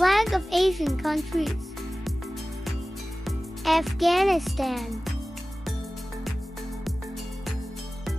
Flag of Asian countries. Afghanistan.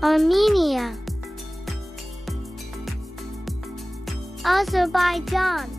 Armenia. Azerbaijan.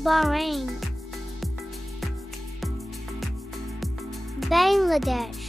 Bahrain. Bangladesh.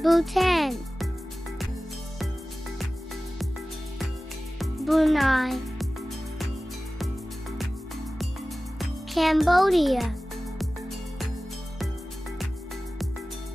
Bhutan. Brunei. Cambodia.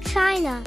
China.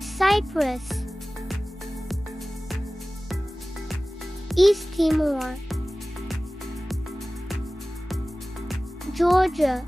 Cyprus. East Timor. Georgia.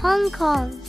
Hong Kong.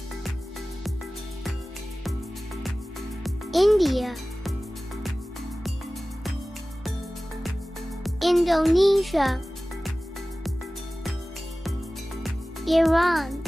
India. Indonesia. Iran.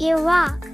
Iraq.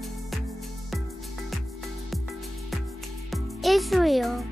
Israel.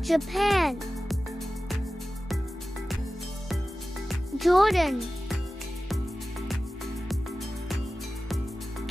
Japan. Jordan.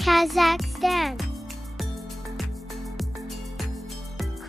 Kazakhstan.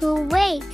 Kuwait.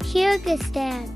Kyrgyzstan.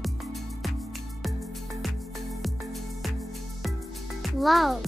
Laos.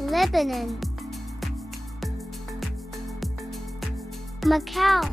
Lebanon. Macau.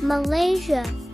Malaysia.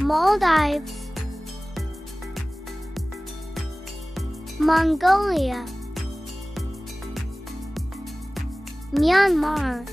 Maldives. Mongolia. Myanmar.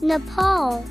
Nepal.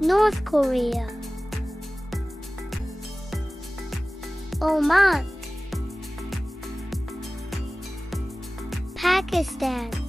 North Korea. Oman. Pakistan.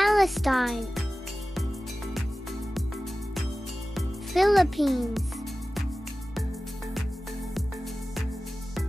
Palestine. Philippines.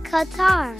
Qatar.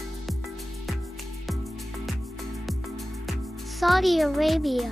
Saudi Arabia.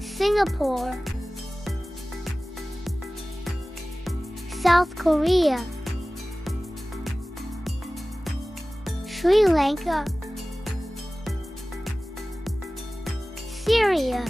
Singapore. South Korea. Sri Lanka. Syria.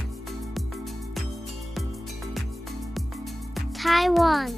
Taiwan.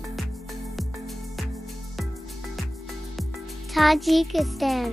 Tajikistan.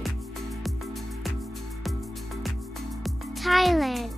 Thailand.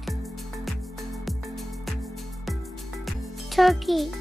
Turkey.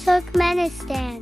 Turkmenistan.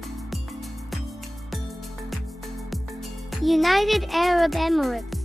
United Arab Emirates.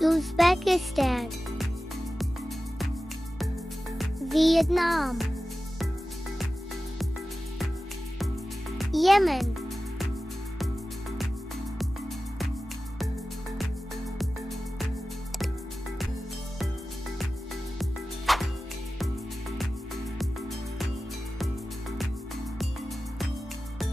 Uzbekistan. Vietnam. Yemen.